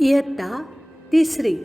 इयत्ता तिसरी.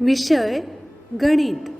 विषय गणित.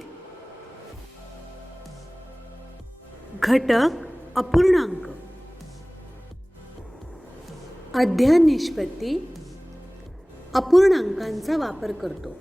घटक अपूर्णांक. अध्ययन निष्पत्ती. अपूर्णांकांचा वापर करतो.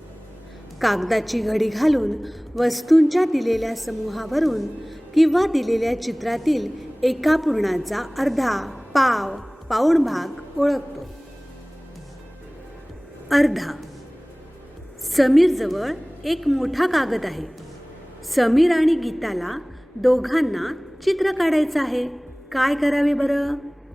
कागदाची घडी घालून वस्तूंच्या दिलेल्या समूहावरून किंवा दिलेल्या चित्रातील एका पूर्णाचा अर्धा पाव पाऊण भाग ओळखतो. अर्धा. समीरजवळ एक मोठा कागद आहे. समीर आणि गीताला दोघांना चित्र काढायचं आहे. काय करावे बरं?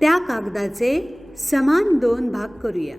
त्या कागदाचे समान दोन भाग करूया.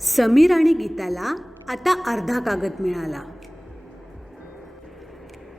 समीर आणि गीताला आता अर्धा कागद मिळाला.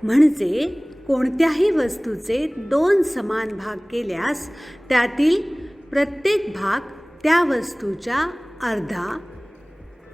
म्हणजे कोणत्याही वस्तूचे दोन समान भाग केल्यास त्यातील प्रत्येक भाग त्या वस्तूच्या अर्धा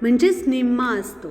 म्हणजेच निम्मा असतो.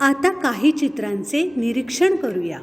आता काही चित्रांचे निरीक्षण करूया.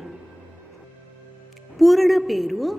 पूर्ण पेरू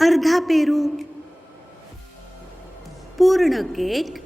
अर्धा पेरू पूर्ण केक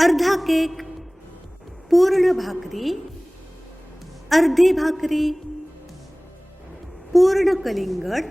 अर्धा केक पूर्ण भाकरी अर्धी भाकरी पूर्ण कलिंगड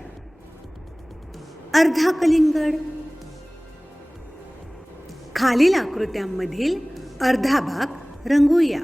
अर्धा कलिंगड. खालील आकृत्यांमधील अर्धा भाग रंगूया.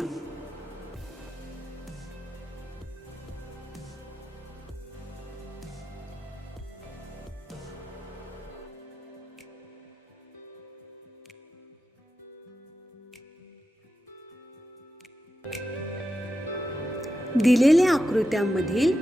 दिलेल्या आकृत्यांमधील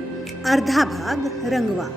अर्धा भाग रंगवा.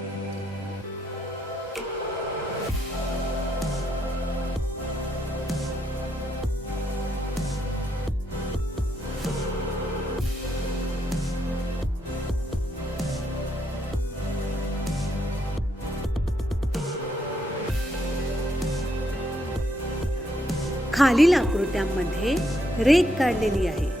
खालील आकृत्यांमध्ये रेख काढलेली आहे.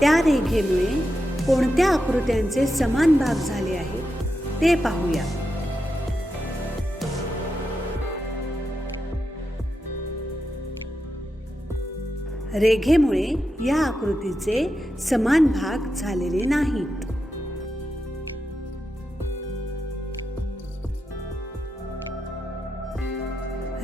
त्या रेघेमुळे कोणत्या आकृत्यांचे समान भाग झाले आहेत ते पाहूया. रेघेमुळे या आकृतीचे समान भाग झालेले नाहीत.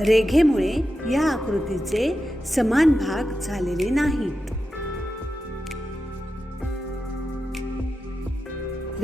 रेघेमुळे या आकृतीचे समान भाग झालेले नाहीत.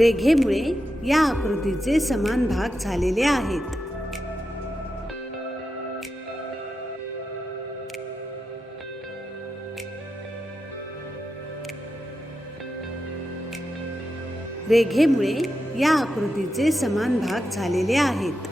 रेघेमुळे या आकृतीचे समान भाग झालेले आहेत. रेघेमुळे या आकृतीचे समान भाग झालेले आहेत.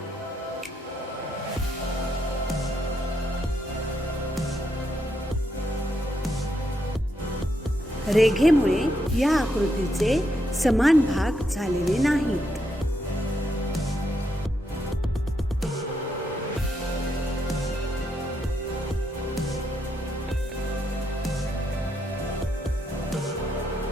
रेघेमुळे या आकृतीचे समान भाग झालेले नाहीत.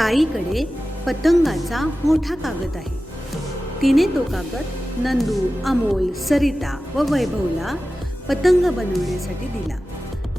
ताईकडे पतंगाचा मोठा कागद आहे. तिने तो कागद नंदू अमोल सरिता व वैभवला पतंग बनवण्यासाठी दिला.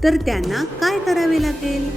तर त्यांना काय करावे लागेल?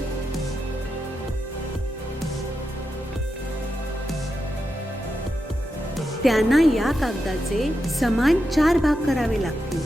त्यांना या कागदाचे समान चार भाग करावे लागतील.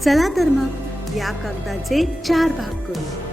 चला तर मग या कागदाचे चार भाग करू.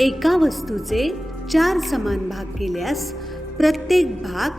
एका वस्तूचे चार समान भाग केल्यास प्रत्येक भाग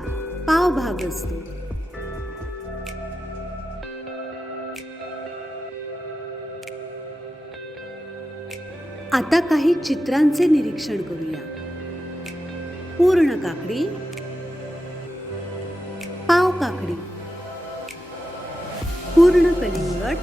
पाव भाग असतो. आता काही चित्रांचे निरीक्षण करूया. पूर्ण काकडी पाव काकडी पूर्ण कलिंगड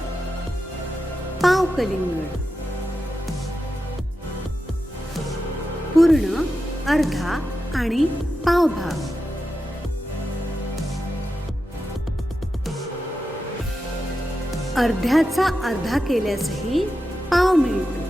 पाव कलिंगड. पूर्ण अर्धा आणि पावभाग अर्ध्याचा अर्धा केल्यासही पाव मिळतो.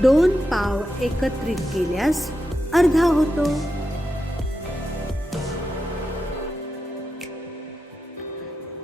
दोन पाव एकत्रित केल्यास अर्धा होतो.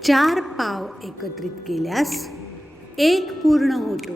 चार पाव एकत्रित केल्यास एक पूर्ण होतो.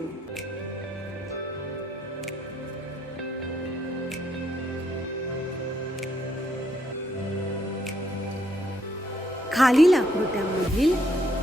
खालील आकृत्यांमधील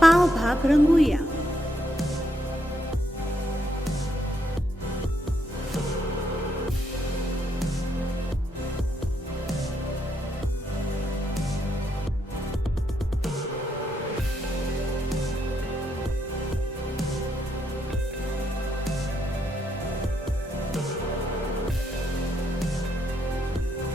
पाव भाग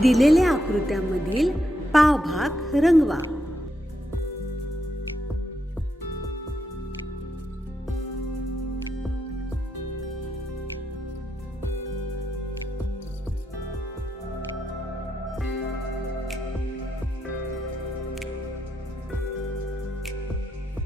दिलेल्या आकृत्यामधील पावभाग रंगवा.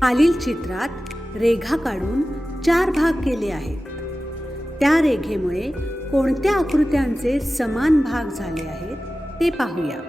खालील चित्रात रेघा काढून चार भाग केले आहेत. त्या रेघेमुळे कोणत्या आकृत्यांचे समान भाग झाले आहेत ते पाहूया.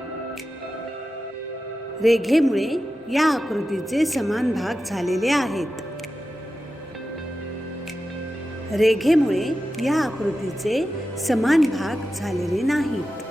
रेघेमुळे या आकृतीचे समान भाग झालेले आहेत. रेघेमुळे या आकृतीचे समान भाग झालेले नाहीत.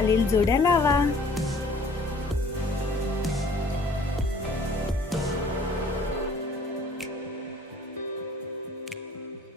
खालील जोड्या लावा.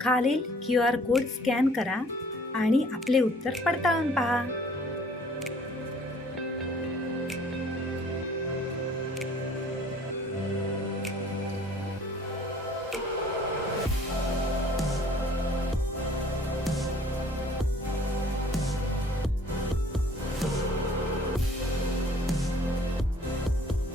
खालील क्यू आर कोड स्कॅन करा आणि आपले उत्तर पडताळून पहा.